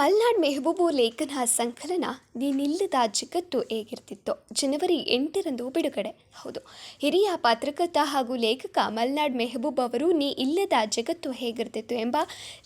ಮಲ್ನಾಡ್ ಮೆಹಬೂಬು ಲೇಖನ ಸಂಕಲನ ನೀನಿಲ್ಲದ ಜಗತ್ತು ಹೇಗಿರ್ತಿತ್ತು. ಜನವರಿ ಎಂಟರಂದು ಬಿಡುಗಡೆ. ಹೌದು, ಹಿರಿಯ ಪತ್ರಕರ್ತ ಹಾಗೂ ಲೇಖಕ ಮಲ್ನಾಡ್ ಮೆಹಬೂಬ್ ಅವರು ನೀ ಇಲ್ಲದ ಜಗತ್ತು ಹೇಗಿರ್ತಿತ್ತು ಎಂಬ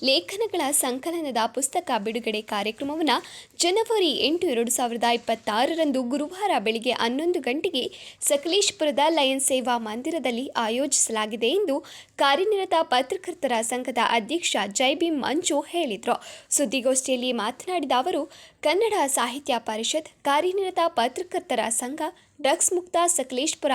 ಲೇಖನಗಳ ಸಂಕಲನದ ಪುಸ್ತಕ ಬಿಡುಗಡೆ ಕಾರ್ಯಕ್ರಮವನ್ನು ಜನವರಿ ಎಂಟು ಎರಡು ಸಾವಿರದ ಇಪ್ಪತ್ತಾರರಂದು ಗುರುವಾರ ಬೆಳಗ್ಗೆ ಹನ್ನೊಂದು ಗಂಟೆಗೆ ಸಕಲೇಶ್ಪುರದ ಲಯನ್ ಸೇವಾ ಮಂದಿರದಲ್ಲಿ ಆಯೋಜಿಸಲಾಗಿದೆ ಎಂದು ಕಾರ್ಯನಿರತ ಪತ್ರಕರ್ತರ ಸಂಘದ ಅಧ್ಯಕ್ಷ ಜೈಬಿ ಮಂಜು ಹೇಳಿದರು. ಸುದ್ದಿಗೋಷ್ಠಿಯಲ್ಲಿ ಮಾತನಾಡಿದ ಅವರು, ಕನ್ನಡ ಸಾಹಿತ್ಯ ಪರಿಷತ್, ಕಾರ್ಯನಿರತ ಪತ್ರಕರ್ತರ ಸಂಘ, ಡ್ರಗ್ಸ್ ಮುಕ್ತ ಸಕಲೇಶ್ಪುರ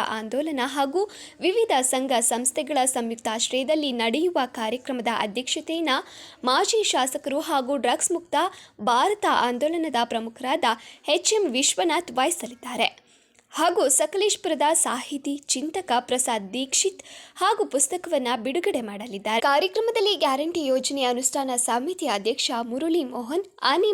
ಆಂದೋಲನ ಹಾಗೂ ವಿವಿಧ ಸಂಘ ಸಂಸ್ಥೆಗಳ ಸಂಯುಕ್ತಾಶ್ರಯದಲ್ಲಿ ನಡೆಯುವ ಕಾರ್ಯಕ್ರಮದ ಅಧ್ಯಕ್ಷತೆಯನ್ನು ಮಾಜಿ ಶಾಸಕರು ಹಾಗೂ ಡ್ರಗ್ಸ್ ಮುಕ್ತ ಭಾರತ ಆಂದೋಲನದ ಪ್ರಮುಖರಾದ ಎಚ್ ಎಂ ವಿಶ್ವನಾಥ್ ವಹಿಸಲಿದ್ದಾರೆ. ಹಾಗೂ ಸಕಲೇಶ್ಪುರದ ಸಾಹಿತಿ, ಚಿಂತಕ ಪ್ರಸಾದ್ ದೀಕ್ಷಿತ್ ಹಾಗೂ ಪುಸ್ತಕವನ್ನು ಬಿಡುಗಡೆ ಮಾಡಲಿದ್ದಾರೆ. ಕಾರ್ಯಕ್ರಮದಲ್ಲಿ ಗ್ಯಾರಂಟಿ ಯೋಜನೆ ಅನುಷ್ಠಾನ ಸಮಿತಿ ಅಧ್ಯಕ್ಷ ಮುರುಳಿ ಮೋಹನ್, ಆನಿ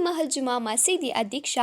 ಮಹಲ್ ಜುಮಾ ಮಸೀದಿ ಅಧ್ಯಕ್ಷ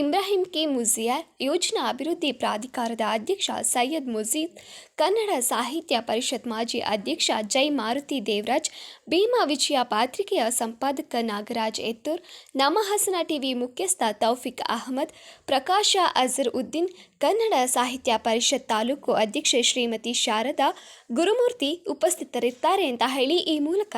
ಇಬ್ರಾಹಿಂ ಕೆ ಮುಜಿಯಾರ್, ಯೋಜನಾ ಅಭಿವೃದ್ಧಿ ಪ್ರಾಧಿಕಾರದ ಅಧ್ಯಕ್ಷ ಸೈಯದ್ ಮುಜೀದ್ ಕನ್ನಡ ಸಾಹಿತ್ಯ ಪರಿಷತ್ ಮಾಜಿ ಅಧ್ಯಕ್ಷ ಜೈ ಮಾರುತಿ ದೇವರಾಜ್, ಭೀಮಾ ವಿಜಯ ಪಾತ್ರಿಕೆಯ ಸಂಪಾದಕ ನಾಗರಾಜ್ ಎತ್ತೂರ್ ನಮ್ಮ ಹಾಸನ ಟಿವಿ ಮುಖ್ಯಸ್ಥ ತೌಫಿಕ್ ಅಹಮದ್, ಪ್ರಕಾಶ ಅಜರ್ ಉದ್ದೀನ್ ಕನ್ನಡ ಸಾಹಿತ್ಯ ಪರಿಷತ್ ತಾಲೂಕು ಅಧ್ಯಕ್ಷೆ ಶ್ರೀಮತಿ ಶಾರದಾ ಗುರುಮೂರ್ತಿ ಉಪಸ್ಥಿತರಿರ್ತಾರೆ ಅಂತ ಹೇಳಿ ಈ ಮೂಲಕ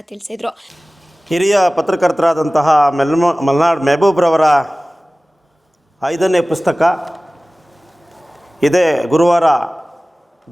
ತಿಳಿಸಿದರು. ಹಿರಿಯ ಪತ್ರಕರ್ತರಾದಂತಹ ಮೆಲ್ಮ, ಮಲ್ನಾಡ್ ಮೆಹಬೂಬ್ರವರ ಐದನೇ ಪುಸ್ತಕ. ಇದೇ ಗುರುವಾರ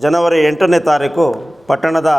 ಜನವರಿ ಎಂಟನೇ ತಾರೀಕು ಪಟ್ಟಣದ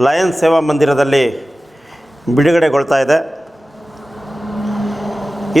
ಲಯನ್ ಸೇವಾ ಮಂದಿರದಲ್ಲಿ ಬಿಡುಗಡೆಗೊಳ್ತಾ ಇದೆ.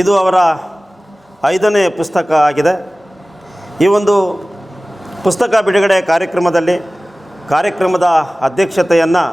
ಇದು ಅವರ ಐದನೇ ಪುಸ್ತಕ ಆಗಿದೆ. ಈ ಒಂದು ಪುಸ್ತಕ ಬಿಡುಗಡೆ ಕಾರ್ಯಕ್ರಮದಲ್ಲಿ ಕಾರ್ಯಕ್ರಮದ ಅಧ್ಯಕ್ಷತೆಯನ್ನು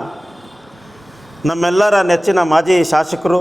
ನಮ್ಮೆಲ್ಲರ ನೆಚ್ಚಿನ ಮಾಜಿ ಶಾಸಕರು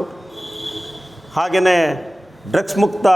ಹಾಗೆಯೇ ಡ್ರಗ್ಸ್ ಮುಕ್ತ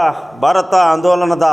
ಭಾರತ ಆಂದೋಲನದ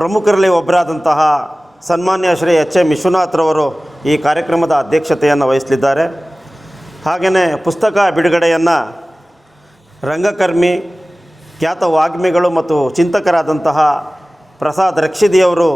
ಪ್ರಮುಖರಲ್ಲಿ ಒಬ್ಬರಾದಂತಹ ಸನ್ಮಾನ್ಯ ಶ್ರೀ ಎಚ್ ಎ ವಿಶ್ವನಾಥ್ರವರು ಈ ಕಾರ್ಯಕ್ರಮದ ಅಧ್ಯಕ್ಷತೆಯನ್ನು ವಹಿಸಲಿದ್ದಾರೆ. ಹಾಗೆಯೇ ಪುಸ್ತಕ ಬಿಡುಗಡೆಯನ್ನು ರಂಗಕರ್ಮಿ, ಖ್ಯಾತ ವಾಗ್ಮಿಗಳು ಮತ್ತು ಚಿಂತಕರಾದಂತಹ ಪ್ರಸಾದ್ ರಕ್ಷಿದಿಯವರು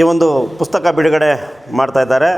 ಈ ಒಂದು ಪುಸ್ತಕ ಬಿಡುಗಡೆ ಮಾಡ್ತಾ ಇದ್ದಾರೆ.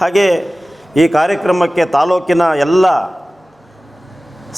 ಹಾಗೆ ಈ ಕಾರ್ಯಕ್ರಮಕ್ಕೆ ತಾಲೂಕಿನ ಎಲ್ಲ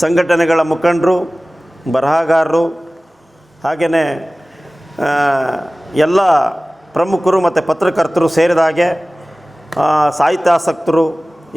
ಸಂಘಟನೆಗಳ ಮುಖಂಡರು, ಬರಹಗಾರರು, ಹಾಗೆಯೇ ಎಲ್ಲ ಪ್ರಮುಖರು ಮತ್ತು ಪತ್ರಕರ್ತರು ಸೇರಿದ ಹಾಗೆ ಸಾಹಿತ್ಯಾಸಕ್ತರು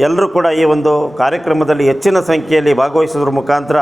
ಎಲ್ಲರೂ ಕೂಡ ಈ ಒಂದು ಕಾರ್ಯಕ್ರಮದಲ್ಲಿ ಹೆಚ್ಚಿನ ಸಂಖ್ಯೆಯಲ್ಲಿ ಭಾಗವಹಿಸೋದ್ರ ಮುಖಾಂತರ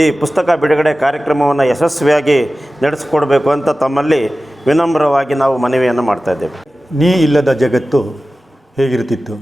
ಈ ಪುಸ್ತಕ ಬಿಡುಗಡೆ ಕಾರ್ಯಕ್ರಮವನ್ನು ಯಶಸ್ವಿಯಾಗಿ ನಡೆಸಿಕೊಡಬೇಕು ಅಂತ ತಮ್ಮಲ್ಲಿ ವಿನಮ್ರವಾಗಿ ನಾವು ಮನವಿಯನ್ನು ಮಾಡ್ತಾ ಇದ್ದೇವೆ. ನೀ ಇಲ್ಲದ ಜಗತ್ತು ಹೇಗಿರ್ತಿತ್ತು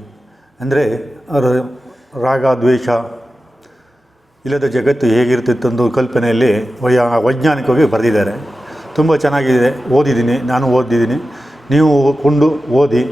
ಅಂದರೆ ಅವರ ರಾಗ, ದ್ವೇಷ ಇಲ್ಲದ ಜಗತ್ತು ಹೇಗಿರ್ತಿತ್ತು ಅಂದು ಕಲ್ಪನೆಯಲ್ಲಿ ವೈ ವೈಜ್ಞಾನಿಕವಾಗಿ ಬರೆದಿದ್ದಾರೆ. ತುಂಬ ಚೆನ್ನಾಗಿದೆ, ಓದಿದ್ದೀನಿ, ನಾನು ಓದಿದ್ದೀನಿ. ನೀವು ಕೊಂಡು ಓದಿ,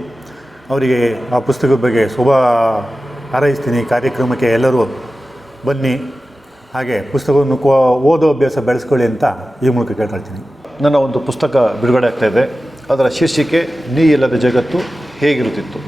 ಅವರಿಗೆ ಆ ಪುಸ್ತಕದ ಬಗ್ಗೆ ಶುಭ ಹಾರೈಸ್ತೀನಿ. ಕಾರ್ಯಕ್ರಮಕ್ಕೆ ಎಲ್ಲರೂ ಬನ್ನಿ. ಹಾಗೆ ಪುಸ್ತಕವನ್ನು ಓದೋ ಅಭ್ಯಾಸ ಬೆಳೆಸ್ಕೊಳ್ಳಿ ಅಂತ ಈ ಮೂಲಕ ಕೇಳ್ಕೊಳ್ತೀನಿ ನನ್ನ ಒಂದು ಪುಸ್ತಕ ಬಿಡುಗಡೆ ಆಗ್ತಾ ಇದೆ. ಅದರ ಶೀರ್ಷಿಕೆ, ನೀ ಇಲ್ಲದ ಜಗತ್ತು ಹೇಗಿರುತ್ತಿತ್ತು?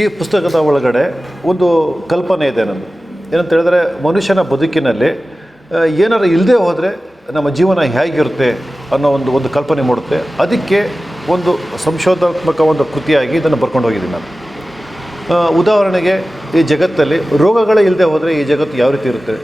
ಈ ಪುಸ್ತಕದ ಒಳಗಡೆ ಒಂದು ಕಲ್ಪನೆ ಇದೆ ನಂದು ಏನಂತ ಹೇಳಿದ್ರೆ, ಮನುಷ್ಯನ ಬದುಕಿನಲ್ಲಿ ಏನಾರು ಇಲ್ಲದೆ ಹೋದರೆ ನಮ್ಮ ಜೀವನ ಹೇಗಿರುತ್ತೆ ಅನ್ನೋ ಒಂದು ಒಂದು ಕಲ್ಪನೆ ಮೂಡುತ್ತೆ. ಅದಕ್ಕೆ ಒಂದು ಸಂಶೋಧನಾತ್ಮಕ ಒಂದು ಕೃತಿಯಾಗಿ ಇದನ್ನು ಬರ್ಕೊಂಡು ಹೋಗಿದ್ದೀನಿ ನಾನು. ಉದಾಹರಣೆಗೆ, ಈ ಜಗತ್ತಲ್ಲಿ ರೋಗಗಳೇ ಇಲ್ಲದೆ ಹೋದರೆ ಈ ಜಗತ್ತು ಯಾವ ರೀತಿ ಇರುತ್ತೆ?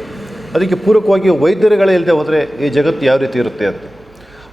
ಅದಕ್ಕೆ ಪೂರಕವಾಗಿ ವೈದ್ಯರುಗಳೇ ಇಲ್ಲದೆ ಹೋದರೆ ಈ ಜಗತ್ತು ಯಾವ ರೀತಿ ಇರುತ್ತೆ ಅಂತ.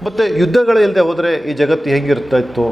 ಮತ್ತು ಯುದ್ಧಗಳ ಇಲ್ಲದೆ ಹೋದರೆ ಈ ಜಗತ್ತು ಹೇಗಿರ್ತಾ ಇತ್ತು?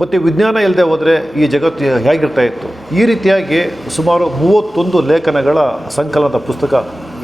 ಮತ್ತು ವಿಜ್ಞಾನ ಇಲ್ಲದೆ ಹೋದರೆ ಈ ಜಗತ್ತು ಹೇಗಿರ್ತಾ ಇತ್ತು? ಈ ರೀತಿಯಾಗಿ ಸುಮಾರು ಮೂವತ್ತೊಂದು ಲೇಖನಗಳ ಸಂಕಲನದ ಪುಸ್ತಕ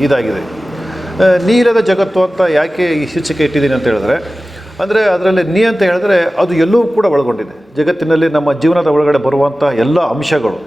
ಇದಾಗಿದೆ. ನೀರದ ಜಗತ್ತು ಅಂತ ಯಾಕೆ ಈ ಶೀರ್ಷಿಕೆ ಇಟ್ಟಿದ್ದೀನಿ ಅಂತ ಹೇಳಿದ್ರೆ, ಅಂದರೆ ಅದರಲ್ಲಿ ನೀ ಅಂತ ಹೇಳಿದ್ರೆ ಅದು ಎಲ್ಲವೂ ಕೂಡ ಒಳಗೊಂಡಿದೆ. ಜಗತ್ತಿನಲ್ಲಿ ನಮ್ಮ ಜೀವನದ ಒಳಗಡೆ ಬರುವಂಥ ಎಲ್ಲ ಅಂಶಗಳು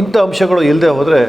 ಇಂಥ ಅಂಶಗಳು ಇಲ್ಲದೆ ಹೋದರೆ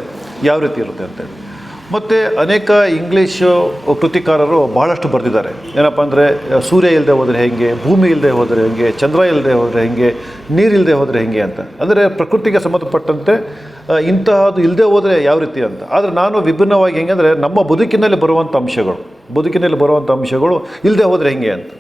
ಯಾವ ರೀತಿ ಇರುತ್ತೆ ಅಂತೇಳಿ ಮತ್ತು ಅನೇಕ ಇಂಗ್ಲೀಷು ಕೃತಿಕಾರರು ಬಹಳಷ್ಟು ಬರೆದಿದ್ದಾರೆ. ಏನಪ್ಪ ಅಂದರೆ, ಸೂರ್ಯ ಇಲ್ಲದೆ ಹೋದರೆ ಹೇಗೆ, ಭೂಮಿ ಇಲ್ಲದೆ ಹೋದರೆ ಹೇಗೆ, ಚಂದ್ರ ಇಲ್ಲದೆ ಹೋದರೆ ಹೇಗೆ ನೀರಿಲ್ಲದೆ ಹೋದರೆ ಹೇಗೆ ಅಂತ. ಅಂದರೆ ಪ್ರಕೃತಿಗೆ ಸಂಬಂಧಪಟ್ಟಂತೆ ಇಂತಹದ್ದು ಇಲ್ಲದೆ ಹೋದರೆ ಯಾವ ರೀತಿ ಅಂತ. ಆದರೆ ನಾನು ವಿಭಿನ್ನವಾಗಿ ಹೆಂಗೆ ಅಂದರೆ, ನಮ್ಮ ಬದುಕಿನಲ್ಲಿ ಬರುವಂಥ ಅಂಶಗಳು, ಬದುಕಿನಲ್ಲಿ ಬರುವಂಥ ಅಂಶಗಳು ಇಲ್ಲದೆ ಹೋದರೆ ಹೇಗೆ ಅಂತ.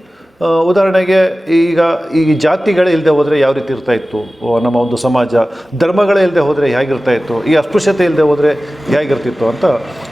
ಉದಾಹರಣೆಗೆ ಈಗ ಈ ಜಾತಿಗಳೇ ಇಲ್ಲದೆ ಹೋದರೆ ಯಾವ ರೀತಿ ಇರ್ತಾ ಇತ್ತು? ನಮ್ಮ ಒಂದು ಸಮಾಜ, ಧರ್ಮಗಳೇ ಇಲ್ಲದೆ ಹೋದರೆ ಹೇಗಿರ್ತಾ ಇತ್ತು? ಈ ಅಸ್ಪೃಶ್ಯತೆ ಇಲ್ಲದೆ ಹೋದರೆ ಹೇಗಿರ್ತಿತ್ತು ಅಂತ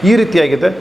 ಈ ರೀತಿಯಾಗಿದೆ.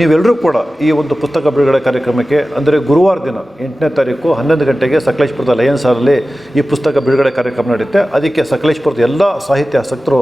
ನೀವೆಲ್ಲರೂ ಕೂಡ ಈ ಒಂದು ಪುಸ್ತಕ ಬಿಡುಗಡೆ ಕಾರ್ಯಕ್ರಮಕ್ಕೆ, ಅಂದರೆ ಗುರುವಾರ ದಿನ, ಎಂಟನೇ ತಾರೀಕು ಹನ್ನೊಂದು ಗಂಟೆಗೆ ಸಕಲೇಶ್ಪುರದ ಲಯನ್ಸ್ ಹಾಲಲ್ಲಿ ಈ ಪುಸ್ತಕ ಬಿಡುಗಡೆ ಕಾರ್ಯಕ್ರಮ ನಡೆಯುತ್ತೆ. ಅದಕ್ಕೆ ಸಕಲೇಶ್ಪುರದ ಎಲ್ಲ ಸಾಹಿತ್ಯ ಆಸಕ್ತರು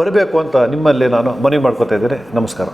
ಬರಬೇಕು ಅಂತ ನಿಮ್ಮಲ್ಲಿ ನಾನು ಮನವಿ ಮಾಡ್ಕೋತಾ ಇದ್ದೀನಿ. ನಮಸ್ಕಾರ.